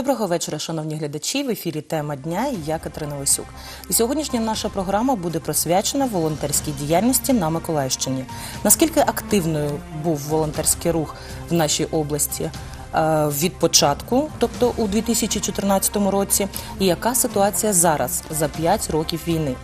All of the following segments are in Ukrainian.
Доброго вечора, шановні глядачі. В ефірі тема дня і я Катерина Лисюк. І сьогоднішня наша програма буде присвячена волонтерській діяльності на Миколаївщині. Наскільки активною був волонтерський рух в нашій області е, від початку, тобто у 2014 році, і яка ситуація зараз за 5 років війни?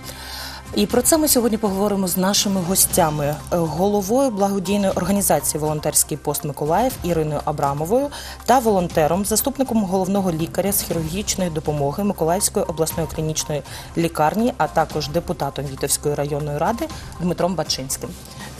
І про це ми сьогодні поговоримо з нашими гостями, Е, головою благодійної організації Волонтерський пост Миколаїв Іриною Абрамовою та волонтером, заступником головного лікаря з хірургічної допомоги Миколаївської обласної клінічної лікарні, а також депутатом Вітовської районної ради Дмитром Бачинським.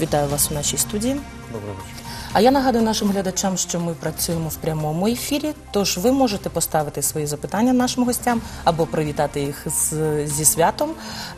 Вітаю вас у нашій студії. Доброго вечора. А я нагадую нашим глядачам, що ми працюємо в прямому ефірі. Тож ви можете поставити свої запитання нашим гостям або привітати їх з, зі святом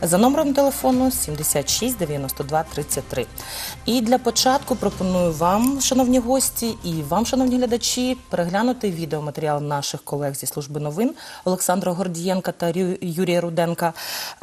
за номером телефону 76 92 33. І для початку пропоную вам, шановні гості, і вам, шановні глядачі, переглянути відеоматеріал наших колег зі служби новин Олександра Гордієнка та Юрія Руденка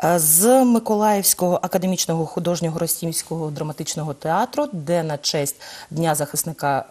е, з Миколаївського академічного художнього російського драматичного театру, де на честь Дня захисника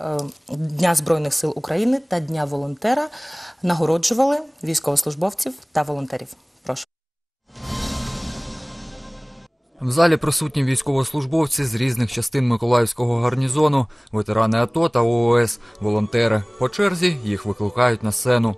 е, Дня Збройних сил України та Дня волонтера нагороджували військовослужбовців та волонтерів. Прошу. В залі присутні військовослужбовці з різних частин Миколаївського гарнізону, ветерани АТО та ООС, волонтери. По черзі їх викликають на сцену.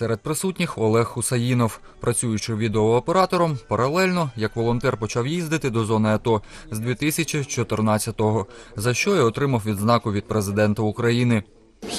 Серед присутніх Олег Хусаїнов, працюючи відеооператором, паралельно як волонтер почав їздити до зони АТО з 2014-го, за що й отримав відзнаку від президента України.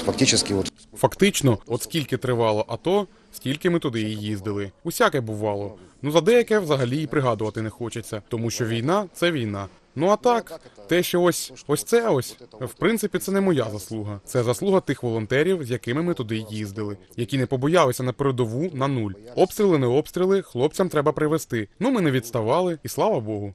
Фактически вот Фактично, от скільки тривало АТО, стільки ми туди і їздили. Усяке бувало. Ну за деяке взагалі і пригадувати не хочеться, тому що війна це війна. Ну а так, те, що ось ось це ось, в принципі, це не моя заслуга. Це заслуга тих волонтерів, з якими ми туди їздили, які не побоялися на передову на нуль. Обстріли, не обстріли, хлопцям треба привезти. Ну ми не відставали, і слава Богу.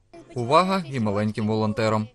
Увага і маленьким волонтерам.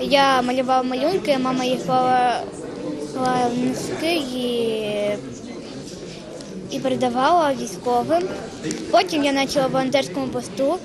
Я малювала малюнки, мама їх клала, клала в носки і, і передавала військовим. Потім я почала в волонтерському посту,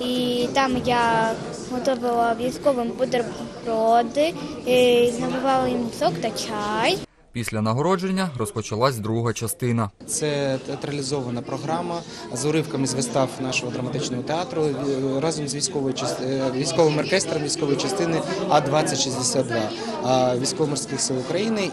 і там я готувала військовим бутерброди, і набивала їм сок та чай. Після нагородження розпочалась друга частина. Це театралізована програма з уривками з вистав нашого драматичного театру е, разом з військовою е, військовим оркестром військової частини А 2062 а, військово-морських сил України.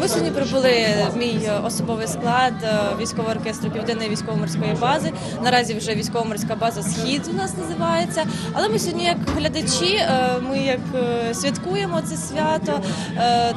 Ми сьогодні прибули в мій особовий склад е, військового оркестру Південної військово-морської бази. Наразі вже військово-морська база Схід у нас називається. Але ми сьогодні, як глядачі, е, ми як е, святкуємо це свято,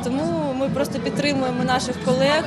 тому ми просто підтримуємо наших колег.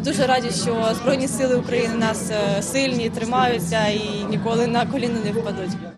Дуже раді, що Збройні сили України нас сильні, тримаються і ніколи на коліна не впадуть.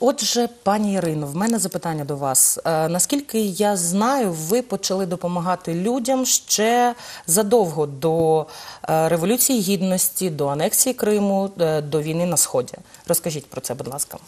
Отже, пані Ірино, в мене запитання до вас. Е, наскільки я знаю, ви почали допомагати людям ще задовго до е, Революції Гідності, до анексії Криму, е, до війни на Сході. Розкажіть про це, будь ласка.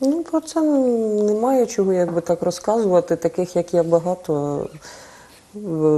Ну, про це немає чого якби так розказувати. Таких, як я, багато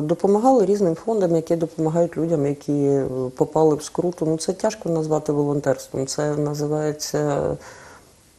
допомагали різним фондам, які допомагають людям, які попали в скруту. Ну, це тяжко назвати волонтерством. Це називається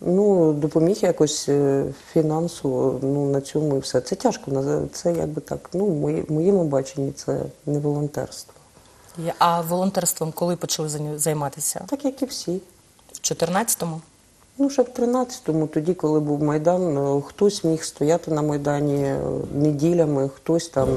ну, допоміг якось е, фінансово, ну, на цьому і все. Це тяжко. Це якби так. Ну, в моєму баченні це не волонтерство. А волонтерством коли почали займатися? Так як і всі. В 14-му? Ну, ще в 13-му, тоді, коли був Майдан, е, хтось міг стояти на Майдані е, неділями, хтось там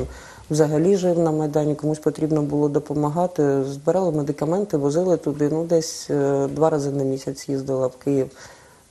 взагалі жив на Майдані, комусь потрібно було допомагати. Збирали медикаменти, возили туди, ну, десь два рази на місяць їздила в Київ.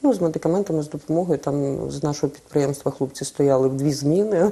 Ну, з медикаментами, з допомогою. Там з нашого підприємства хлопці стояли в дві зміни.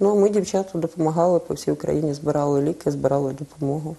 Ну, а ми, дівчата, допомагали по всій Україні, збирали ліки, збирали допомогу.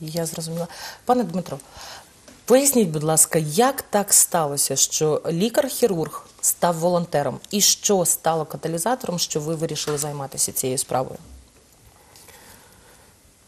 Я зрозуміла. Пане Дмитро, поясніть, будь ласка, як так сталося, що лікар-хірург став волонтером, і що стало каталізатором, що ви вирішили займатися цією справою?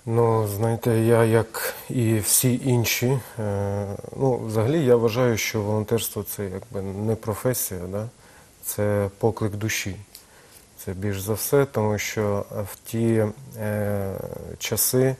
Ну, знаєте, я як і всі інші, е, ну, взагалі я вважаю, що волонтерство це якби не професія, да? це поклик душі. Це більш за все, тому що в ті е, часи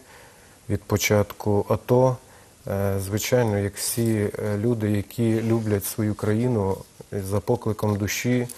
від початку АТО, е, звичайно, як всі е, люди, які люблять свою країну е, за покликом душі,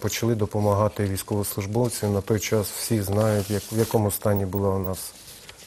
почали допомагати військовослужбовцям. На той час всі знають, як, в якому стані була у нас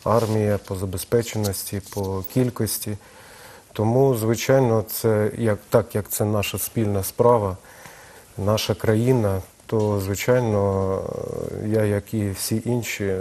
армія по забезпеченості, по кількості. Тому, звичайно, це як так як це наша спільна справа, наша країна, то звичайно, я, як і всі інші,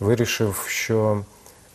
вирішив, що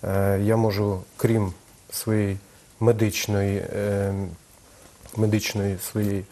е, я можу, крім своєї медичної, е, медичної своєї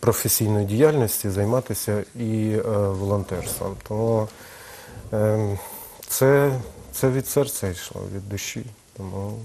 професійної діяльності, займатися і е, волонтерством. Тому е, це, це від серця йшло, від душі. Тому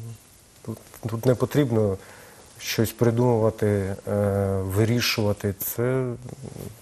тут, тут не потрібно щось придумувати, е, вирішувати. Це,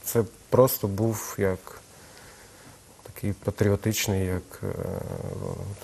це просто був як такий патріотичний, як е,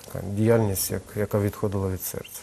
така діяльність, як, яка відходила від серця.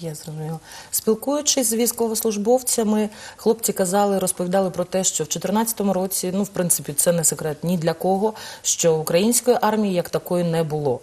Я зрозуміла. Спілкуючись з військовослужбовцями, хлопці казали, розповідали про те, що в 2014 році, ну в принципі, це не секрет ні для кого, що української армії як такої не було.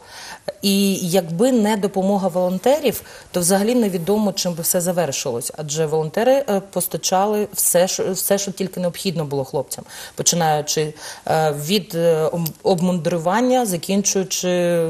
І якби не допомога волонтерів, то взагалі невідомо, чим би все завершилось. Адже волонтери е, постачали все, що все, що тільки необхідно було хлопцям, починаючи е, від е, обмундирування, закінчуючи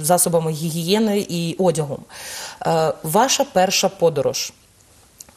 засобами гігієни і одягом. Е, Ваша перша подорож.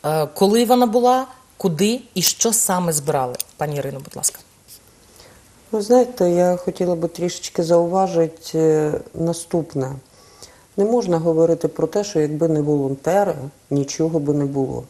Е, Коли вона була, куди і що саме збирали? Пані Ірино, будь ласка. Ви знаєте, я хотіла би трішечки зауважити е, наступне. Не можна говорити про те, що якби не волонтери, нічого би не було.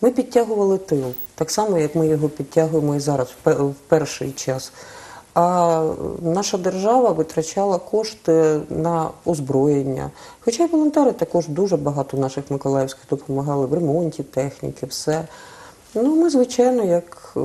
Ми підтягували тил, так само, як ми його підтягуємо і зараз, в перший час. А наша держава витрачала кошти на озброєння. Хоча й волонтери також дуже багато наших миколаївських допомагали в ремонті техніки, все. Ну, ми, звичайно, як е,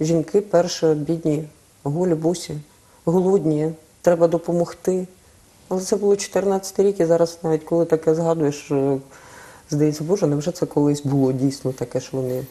жінки перші, бідні, голі бусі, голодні, треба допомогти. Але це було 14 рік, і зараз навіть коли таке згадуєш, е, здається, Боже, невже це колись було дійсно таке, що вони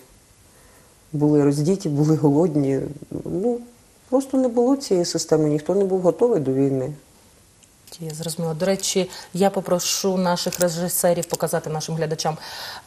були роздіті, були голодні. Ну, просто не було цієї системи, ніхто не був готовий до війни. Я зрозуміла. До речі, я попрошу наших режисерів показати нашим глядачам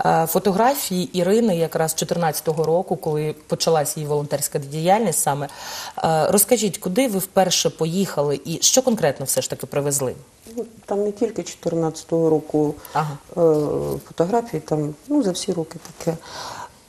е, фотографії Ірини якраз 2014 року, коли почалась її волонтерська діяльність саме. Е, Розкажіть, куди ви вперше поїхали і що конкретно все ж таки привезли? Ну, Там не тільки 14-го року Ага. е, фотографії, там ну, за всі роки таке.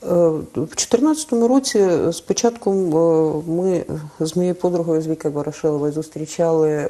Е, В 14-му році спочатку е, ми з моєю подругою з Вікою Барашиловою зустрічали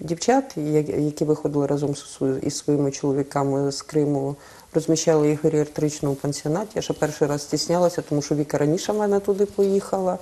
дівчат, які виходили разом із своїми чоловіками з Криму, розміщали їх в геріатричному пансіонаті. Я ще перший раз стіснялася, тому що Віка раніше в мене туди поїхала.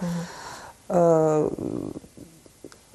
Е,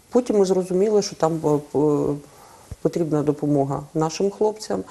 Потім ми зрозуміли, що там е, е, потрібна допомога нашим хлопцям.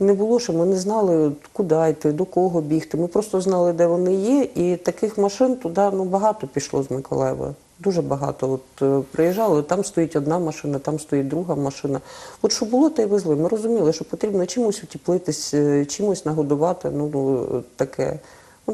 Не було, що ми не знали, куди йти, до кого бігти. Ми просто знали, де вони є, і таких машин туди ну, багато пішло з Миколаєва. Дуже багато. От е, приїжджали, там стоїть одна машина, там стоїть друга машина. От що було, те й везли. Ми розуміли, що потрібно чимось утеплитись, е, чимось нагодувати. Ну, ну таке.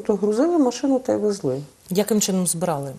То грузили машину та й везли. Яким чином збирали?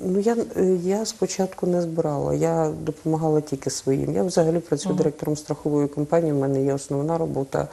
Ну, я, е, я спочатку не збирала, я допомагала тільки своїм. Я взагалі працюю директором страхової компанії, в мене є основна робота.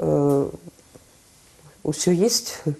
Е, Усе є,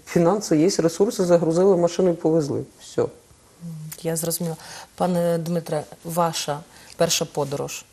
фінанси є, ресурси, загрузили машину і повезли. Все. Я зрозуміла. Пане Дмитре, ваша перша подорож.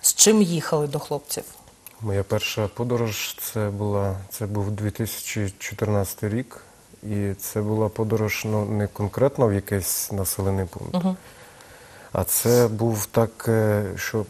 З чим їхали до хлопців? Моя перша подорож це була це був 2014 рік, і це була подорож ну, не конкретно в якийсь населений пункт, а це був так, е, що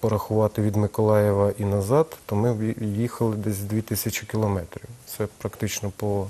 порахувати від Миколаєва і назад, то ми їхали десь 2000 кілометрів. Це практично по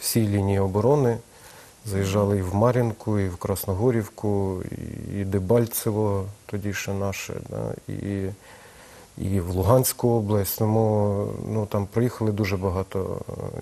всій лінії оборони. Заїжджали і в Мар'їнку, і в Красногорівку, і Дебальцево, тоді ще наше, да, і і в Луганську область. Тому ну, там проїхали дуже багато.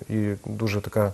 е, І дуже така,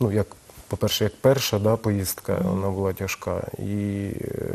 ну, як, по-перше, як перша да, поїздка, вона була тяжка. І е,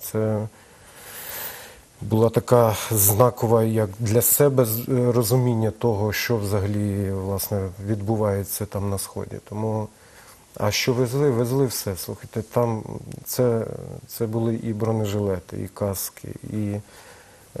це була така знакова, як для себе е, розуміння того, що взагалі власне відбувається там на сході. Тому, а що везли? Везли все. Слухайте, там це, це були і бронежилети, і каски, і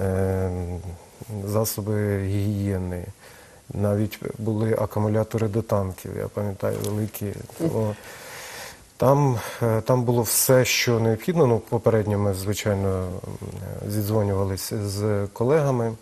е, засоби гігієни. Навіть були акумулятори до танків, я пам'ятаю, великі. Тому там, е, там було все, що необхідно. Ну, попередньо ми, звичайно, зідзвонювалися з колегами,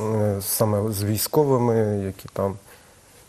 е, саме з військовими, які там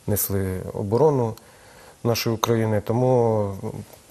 несли оборону нашої України. Тому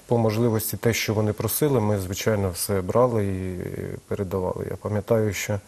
по можливості те, що вони просили, ми, звичайно, все брали і передавали. Я пам'ятаю, що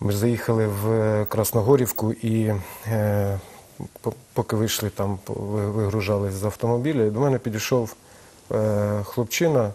ми заїхали в Красногорівку і е, поки вийшли там, вигружались з автомобіля, до мене підійшов е, хлопчина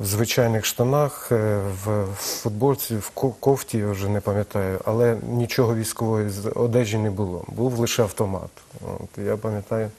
в звичайних штанах, е, в футболці, в кофті, я вже не пам'ятаю, але нічого військової з одежі не було. Був лише автомат. От, я пам'ятаю,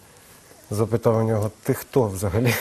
запитав у нього, ти хто взагалі?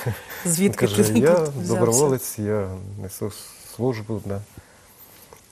Звідки Він каже, ти я тут взявся?» доброволець, я несу службу. Да.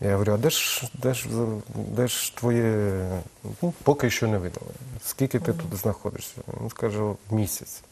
Я говорю, а де ж, де ж, де ж твоє, ну, поки що не видали. Скільки ти тут знаходишся? Він скаже, місяць.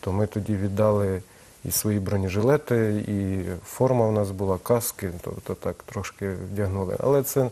То ми тоді віддали і свої бронежилети, і форма у нас була, каски, тобто так трошки вдягнули. Але це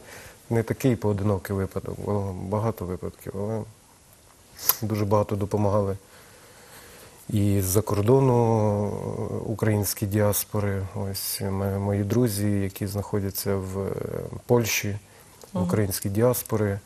не такий поодинокий випадок, було багато випадків, але дуже багато допомагали і з-за кордону е, українські діаспори. Ось мої друзі, які знаходяться в е, Польщі, українські діаспори.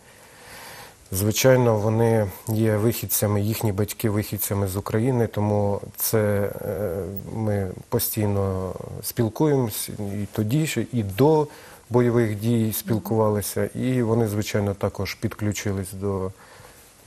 Звичайно, вони є вихідцями, їхні батьки вихідцями з України, тому це е, ми постійно спілкуємось і тоді, і до бойових дій спілкувалися, і вони, звичайно, також підключились до,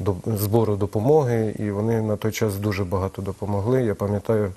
до збору допомоги, і вони на той час дуже багато допомогли. Я пам'ятаю,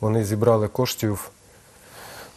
вони зібрали коштів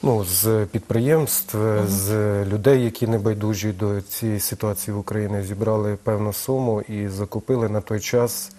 ну, з підприємств, з людей, які не байдужі до цієї ситуації в Україні, зібрали певну суму і закупили на той час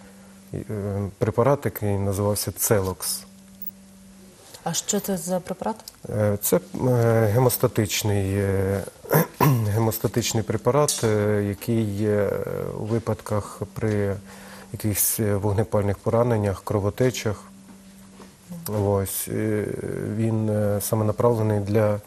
е, препарат, який називався Целокс. А що це за препарат? Е, Це е, гемостатичний, гемостатичний препарат, е, який є у випадках при якихось е, вогнепальних пораненнях, кровотечах. Ось е, він е, саме направлений для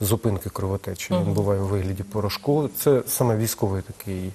зупинки кровотечі. Він буває у вигляді порошку. Це саме військовий такий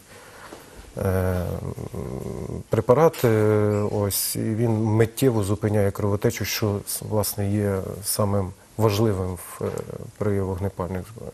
е, препарат. е, Ось і він миттєво зупиняє кровотечу, що власне є самим важливим в, е, при вогнепальних зброях.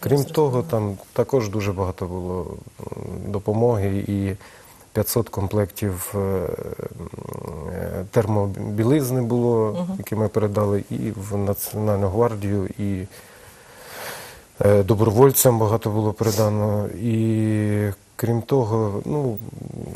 Крім того, там також дуже багато було допомоги і 500 комплектів е, е, термобілизни було, які ми передали і в Національну гвардію, і Добровольцям багато було передано. І крім того, ну,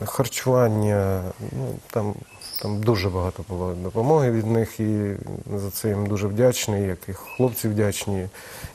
харчування, ну, там, там дуже багато було допомоги від них, і за це їм дуже вдячний, як і хлопці вдячні.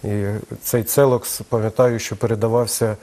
І цей целокс, пам'ятаю, що передавався.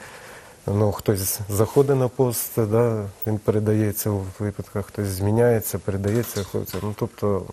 Ну, хтось заходить на пост, да, він передається у випадках, хтось зміняється, передається хлопцям. Ну, тобто,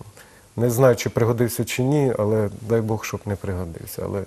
не знаю, чи пригодився чи ні, але дай Бог, щоб не пригодився. Але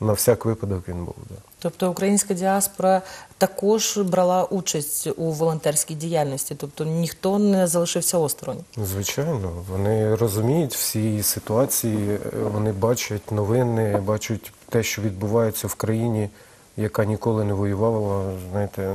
на всяк випадок він був. Да. Тобто українська діаспора також брала участь у волонтерській діяльності, тобто ніхто не залишився осторонь. Звичайно, вони розуміють всі ситуації, вони бачать новини, бачать те, що відбувається в країні, яка ніколи не воювала, знаєте,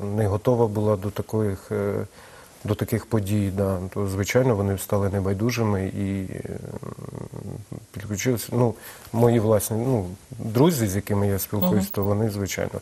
не готова була до таких, е, до таких подій. Да. То, звичайно, вони стали небайдужими і е, підключилися. Ну, мої власні ну, друзі, з якими я спілкуюся, то вони, звичайно.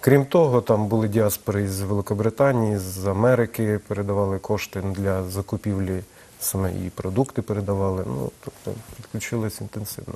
Крім того, там були діаспори з Великобританії, з Америки, передавали кошти для закупівлі саме і продукти передавали. Ну, тобто підключились інтенсивно.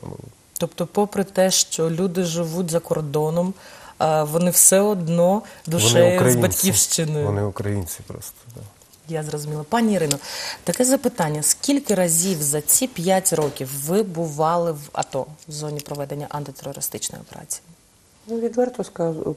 Тобто, попри те, що люди живуть за кордоном, а вони все одно душею з батьківщиною. Вони українці просто. Да. Я зрозуміла. Пані Ірино, таке запитання: скільки разів за ці 5 років ви бували в АТО в зоні проведення антитерористичної операції? Ну, відверто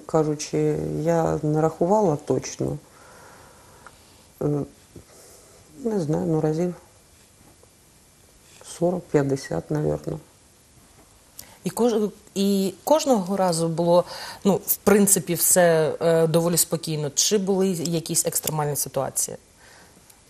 кажучи, я не рахувала точно. Е, Не знаю, ну разів 40-50, мабуть. І, кож... і кожного разу було, ну, в принципі, все е, доволі спокійно. Чи були якісь екстремальні ситуації?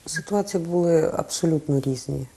Ситуації були абсолютно різні.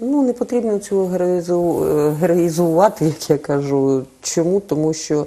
Ну, не потрібно цього е, героїзувати, як я кажу. Чому? Тому що,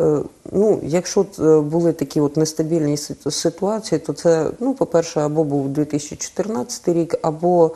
е, ну, якщо е, були такі от нестабільні ситуації, то це, ну, по-перше, або був 2014 рік, або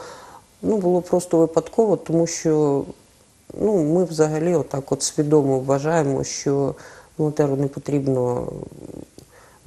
ну, було просто випадково, тому що ну, ми взагалі отак от свідомо вважаємо, що волонтеру не потрібно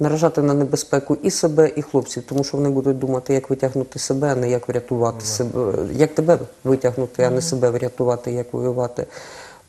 наражати на небезпеку і себе, і хлопців, тому що вони будуть думати, як витягнути себе, а не як врятувати себе, як тебе витягнути, а не себе врятувати, як воювати.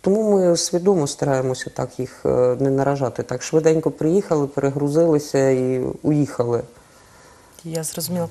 Тому ми свідомо стараємося так їх е, не наражати. Так швиденько приїхали, перегрузилися і уїхали. Я зрозуміла.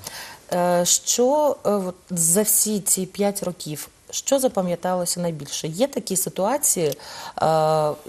Е, Що е, за всі ці п'ять років, що запам'яталося найбільше? Є такі ситуації,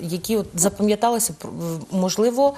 які запам'яталися, можливо,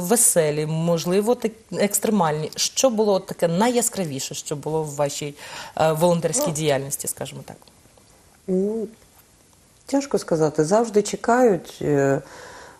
веселі, можливо, так екстремальні. Що було таке найяскравіше, що було в вашій е, волонтерській діяльності, скажімо так? Ну, тяжко сказати. Завжди чекають. е,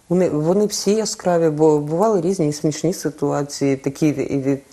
Вони, вони всі яскраві, бо бували різні смішні ситуації, такі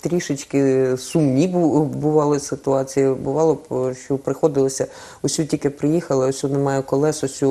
трішечки сумні бували ситуації. Бувало, що приходилося, ось тільки приїхали, ось немає колес, ось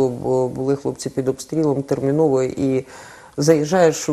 були хлопці під обстрілом терміново і. Заїжджаєш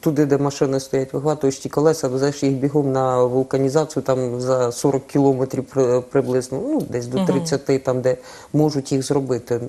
туди, де машини стоять, вихватуєш ті колеса, везеш їх бігом на вулканізацію там за 40 кілометрів приблизно, ну десь до 30, там де можуть їх зробити.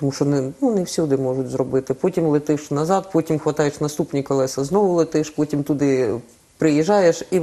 Тому що не, ну, не всюди можуть зробити. Потім летиш назад, потім хватаєш наступні колеса, знову летиш, потім туди приїжджаєш і,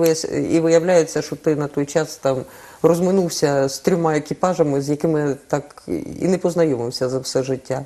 і виявляється, що ти на той час там розминувся з трьома екіпажами, з якими так і не познайомився за все життя.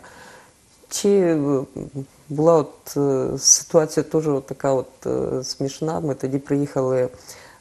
Чи е, була от е, ситуація теж от така от е, смішна. Ми тоді приїхали,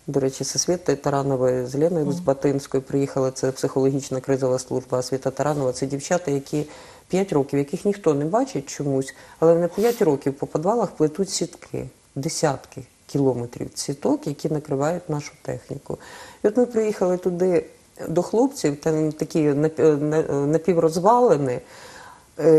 до речі, зі Світою Тарановою, з Леною з Батинською приїхала. Це психологічна кризова служба. А Світа Таранова це дівчата, які 5 років, яких ніхто не бачить чомусь, але вони 5 років по підвалах плетуть сітки, десятки кілометрів сіток, які накривають нашу техніку. І от ми приїхали туди до хлопців, там такі напі- на- напіврозвалини. Е,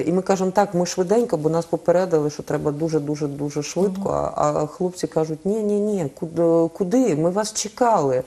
І ми кажемо, так, ми швиденько, бо нас попередили, що треба дуже-дуже дуже швидко. А, а хлопці кажуть, ні, ні, ні, куди, куди? Ми вас чекали.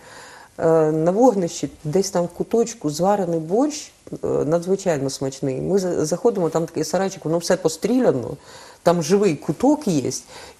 Е, На вогнищі, десь там в куточку, зварений борщ, е, надзвичайно смачний. Ми заходимо, там такий сарайчик, воно все постріляно, там живий куток є.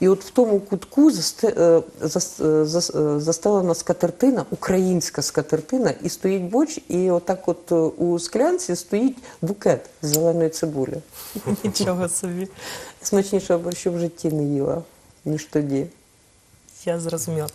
І от в тому кутку е, е, е, застелена скатертина, українська скатертина, і стоїть борщ, і отак от у склянці стоїть букет зеленої цибулі. Нічого собі. Смачнішого борщу в житті не їла, ніж тоді. Я зрозуміла.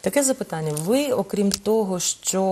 Таке запитання. Ви, окрім того, що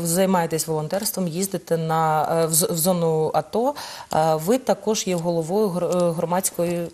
е, займаєтесь волонтерством, їздите на, е, в, з- в зону АТО, е, ви також є головою гр- е, громадської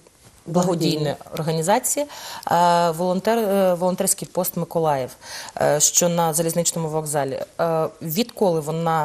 благодійної організації е, волонтер, е, волонтерський пост Миколаїв, е, що на залізничному вокзалі. Е, відколи вона,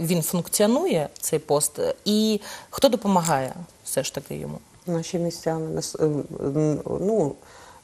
е, він функціонує, цей пост, і хто допомагає все ж таки йому? Наші містяни, нас- е, м, ну,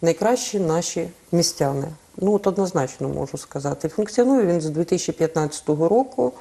найкращі наші містяни. Ну, от однозначно можу сказати. Функціонує він з 2015 року.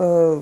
Е,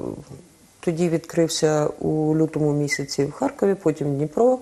Тоді відкрився у лютому місяці в Харкові, потім Дніпро,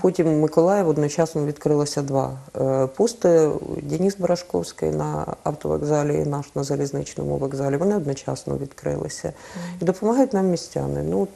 потім Миколаїв. Одночасно відкрилося два е, пости. Деніс Барашковський на автовокзалі і наш на залізничному вокзалі. Вони одночасно відкрилися. І допомагають нам містяни. Ну,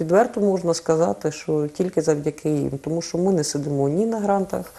Відверто можна сказати, що тільки завдяки їм, тому що ми не сидимо ні на грантах,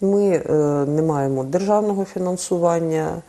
ми е, не маємо державного фінансування,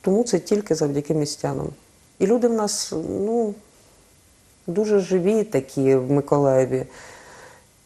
тому це тільки завдяки містянам. І люди в нас ну, дуже живі такі в Миколаєві.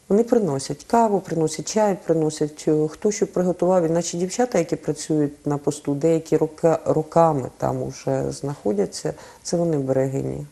Вони приносять каву, приносять чай, приносять е, хто що приготував. І наші дівчата, які працюють на посту, деякі рока, роками там уже знаходяться, це вони берегині.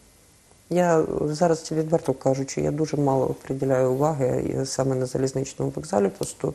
Я зараз відверто кажучи, я дуже мало приділяю уваги саме на залізничному вокзалі. Просто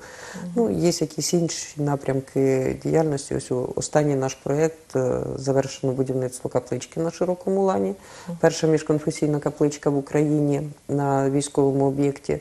ну, є якісь інші напрямки діяльності. Ось останній наш проєкт е, завершено будівництво каплички на широкому лані. Перша міжконфесійна капличка в Україні на військовому об'єкті.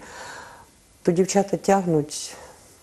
То дівчата тягнуть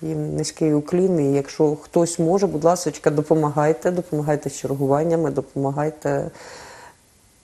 їм низький уклін. І якщо хтось може, будь ласка, допомагайте, допомагайте з чергуваннями, допомагайте.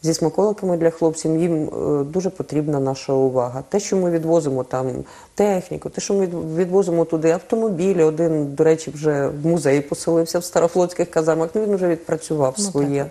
Зі смаколиками для хлопців, їм е, дуже потрібна наша увага. Те, що ми відвозимо там техніку, те, що ми відвозимо туди автомобілі. Один, до речі, вже в музеї поселився в Старофлотських казармах. Ну він вже відпрацював Ну, своє.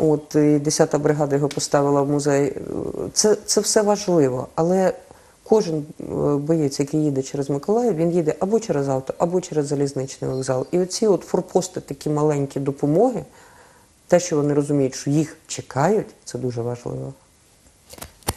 От і 10-та бригада його поставила в музей. Це, це все важливо, але кожен е, боєць, який їде через Миколаїв, він їде або через авто, або через залізничний вокзал. І оці от форпости, такі маленькі допомоги, те, що вони розуміють, що їх чекають, це дуже важливо.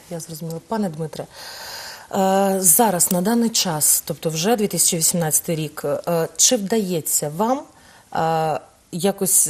Я зрозуміла. Пане Дмитре, е, зараз на даний час, тобто вже 2018 рік, е, чи вдається вам е, якось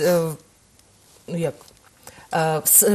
ну як?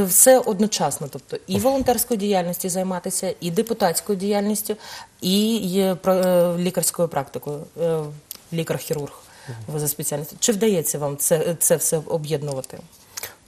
Все одночасно, тобто і волонтерською діяльністю займатися, і депутатською діяльністю, і лікарською практикою, лікар-хірург за спеціальністю. Чи вдається вам це, це все об'єднувати?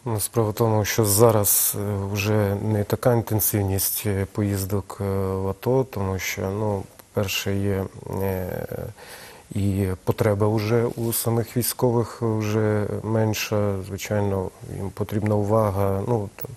Ну, справа в тому, що зараз е, вже не така інтенсивність е, поїздок е, в АТО, тому що, ну, перше, є і потреба вже у самих військових вже менша. Звичайно, їм потрібна увага. Ну, там,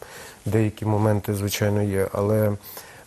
деякі моменти, звичайно, є, але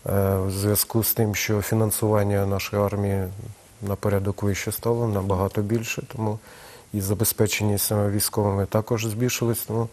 в зв'язку з тим, що фінансування нашої армії на порядок вище стало, набагато більше, тому і забезпеченість саме військовими також збільшилось. Тому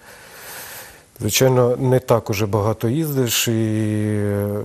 Звичайно, не так уже багато їздиш, і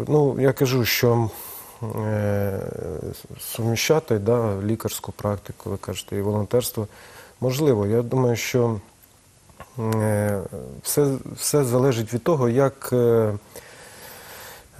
ну я кажу, що е, суміщати да, лікарську практику, ви кажете, і волонтерство можливо. Я думаю, що е, все, все залежить від того, як е,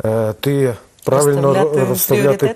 е, ти правильно Розставляти розставляти пріоритети?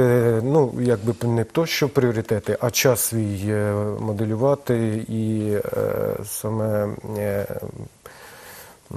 пріоритети. Ну, якби не то, що пріоритети, а час свій е, моделювати і е, саме. е,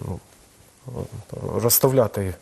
ну, розставляти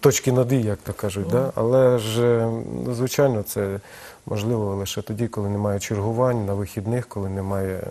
точки над «і», як то кажуть. Да? Але ж, ну, звичайно, це можливо лише тоді, коли немає чергувань на вихідних, коли немає е,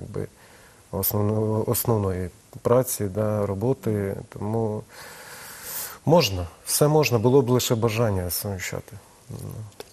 якби, основно, основної праці, да, роботи. Тому можна, все можна, було б лише бажання суміщати.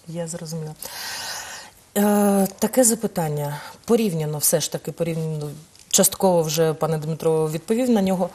Я зрозуміла. Е, таке запитання порівняно, все ж таки, порівняно, частково вже пане Дмитро відповів на нього.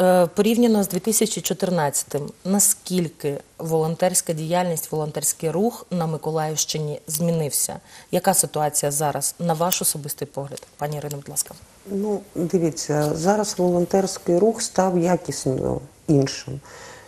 Е, порівняно з 2014-м, наскільки волонтерська діяльність, волонтерський рух на Миколаївщині змінився? Яка ситуація зараз, на ваш особистий погляд? Пані Ірино, будь ласка. Ну, дивіться, зараз волонтерський рух став якісно іншим.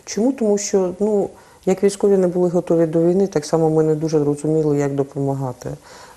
Чому? Тому що, ну, як військові не були готові до війни, так само ми не дуже розуміли, як допомагати.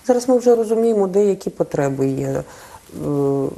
Зараз ми вже розуміємо, де які потреби є. Е,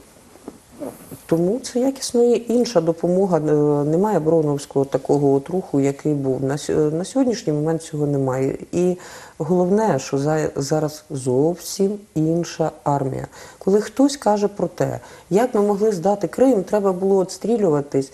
Тому це якісно є інша допомога. Е, Немає броновського такого от руху, який був. На, сьогоднішній момент цього немає. І головне, що за, зараз зовсім інша армія. Коли хтось каже про те, як ми могли здати Крим, треба було відстрілюватись.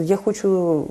Я хочу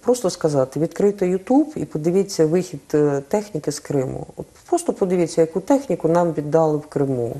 просто сказати: відкрийте Ютуб і подивіться вихід е, техніки з Криму. От просто подивіться, яку техніку нам віддали в Криму,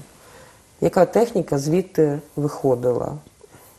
яка техніка звідти виходила.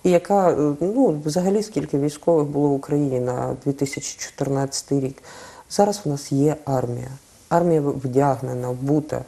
І яка, е, ну, взагалі, скільки військових було в Україні на 2014 рік. Зараз в нас є армія. Армія вдягнена, вбута.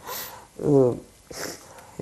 е,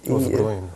Озброєна.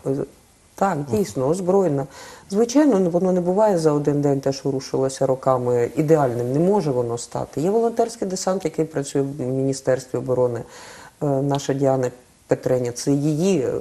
Так, дійсно, озброєна. Звичайно, ну, воно не буває за один день те, що рушилося роками. Ідеальним не може воно стати. Є волонтерський десант, який працює в Міністерстві оборони. Е, Наша Діана Петреня, це її е,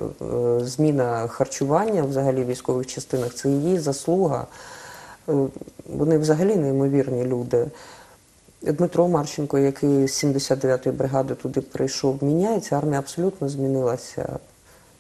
зміна харчування взагалі в військових частинах, це її заслуга. Е, Вони взагалі неймовірні люди. Дмитро Марченко, який з 79-ї бригади туди прийшов, міняється, армія абсолютно змінилася.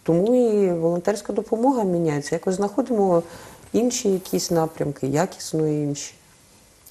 Тому і волонтерська допомога міняється. Якось знаходимо інші якісь напрямки, якісно інші.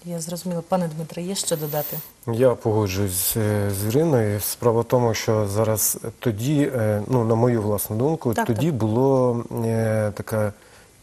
Я зрозуміла. Пане Дмитре, є що додати? Я погоджуюсь е, з Іриною. Справа в тому, що зараз тоді, е, ну на мою власну думку, Так, тоді було е, така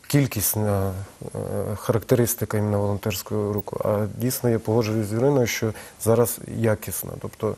кількісна е, характеристика іменно волонтерського руху. А дійсно я погоджуюсь з Іриною, що зараз якісно. Тобто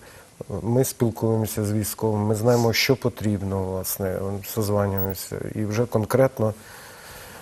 ми спілкуємося з військовими, ми знаємо, що потрібно, власне, созванюємося і вже конкретно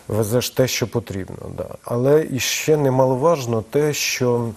везеш те, що потрібно. Да. Але і ще немаловажно те, що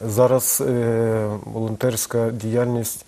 зараз е, волонтерська діяльність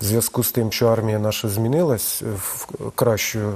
В зв'язку з тим, що армія наша змінилась в кращу, е,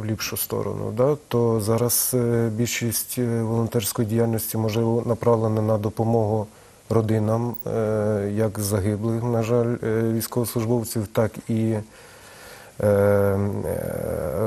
в ліпшу сторону, да, то зараз е, більшість е, волонтерської діяльності може направлена на допомогу родинам е, як загиблих, на жаль, е, військовослужбовців, так і е, е,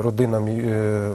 родинам е,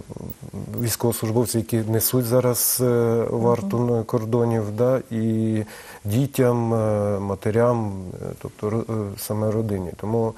військовослужбовців, які несуть зараз е, варту на кордонів, да, і дітям, е, матерям, е, тобто е, саме родині. Тому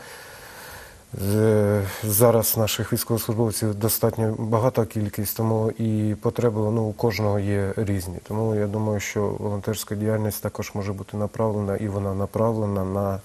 Зараз наших військовослужбовців достатньо багата кількість, тому і потреби ну, у кожного є різні. Тому я думаю, що волонтерська діяльність також може бути направлена, і вона направлена на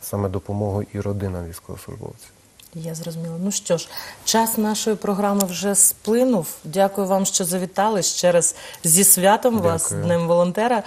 саме допомогу і родинам військовослужбовців. Я зрозуміла. Ну що ж, час нашої програми вже сплинув. Дякую вам, що завітали ще раз зі святом вас, Днем волонтера.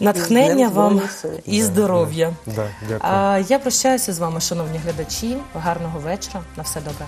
Натхнення Днем вам і Да, здоров'я. Да, дякую. А я прощаюся з вами, шановні глядачі. Гарного вечора. На все добре.